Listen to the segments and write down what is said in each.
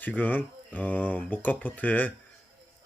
지금 어, 모카포트에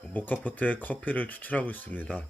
모카포트에 커피를 추출하고 있습니다.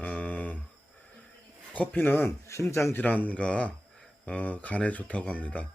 어, 커피는 심장 질환과 어, 간에 좋다고 합니다.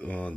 어,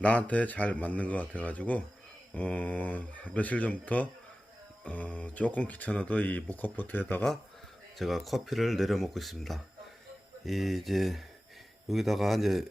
나한테 잘 맞는 것 같아가지고 어, 며칠 전부터 어, 조금 귀찮아도 이 모카포트에다가 제가 커피를 내려 먹고 있습니다. 이 이제 여기다가 이제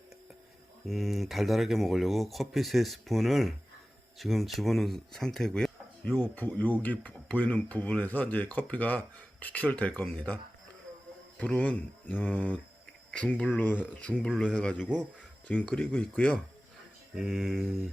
음, 달달하게 먹으려고 커피 세 스푼을 지금 집어넣은 상태고요. 요 부, 여기 부- 보이는 부분에서 이제 커피가 추출될 겁니다. 불은 어, 중불로 중불로 해가지고 지금 끓이고 있고요. 음,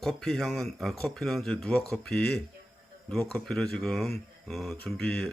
커피 향은 아 커피는 이제 누아 커피 누아 커피를 지금 어, 준비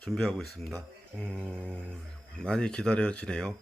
준비하고 있습니다. 음, 많이 기다려지네요.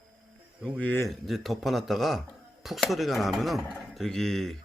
여기에 이제 덮어놨다가 푹 소리가 나면은 여기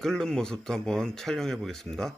끓는 모습도 한번 촬영해 보겠습니다.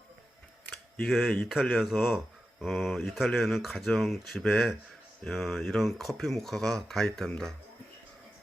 이게 이탈리아에서 어, 이탈리아에는 가정 집에 어, 이런 커피 모카가 다 있답니다.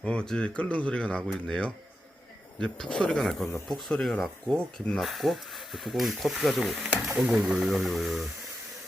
어, 이제 끓는 소리가 나고 있네요. 이제 푹 소리가 날 겁니다. 푹 소리가 났고 김 났고 뚜껑이 커피가 좀 어이구 어이구 어이구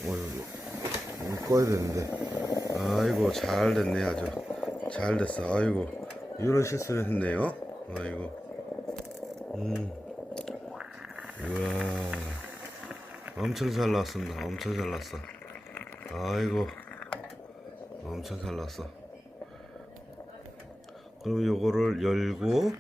어이구 꺼야 되는데 아이고 잘 됐네 아주 잘 됐어 아이고 이런 실수를 했네요 아이고 음 우와. 엄청 잘 나왔습니다. 엄청 잘 나왔어. 아이고. 엄청 잘 나왔어. 그럼 요거를 열고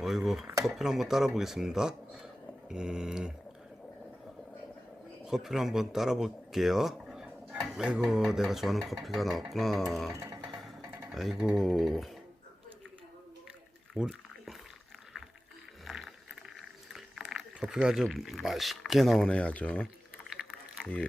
어이구 커피를 한번 따라 보겠습니다. 음. 커피를 한번 따라 볼게요. 아이고 내가 좋아하는 커피가 나왔구나. 아이고. 우리 커피가 아주 맛있게 나오네 아주. 이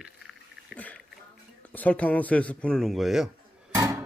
설탕은 세 스푼을 넣은 거예요?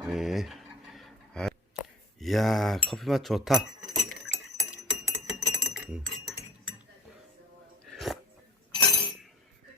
네. 아, 이야 커피 맛 좋다. 음.